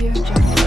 Audio Jungle.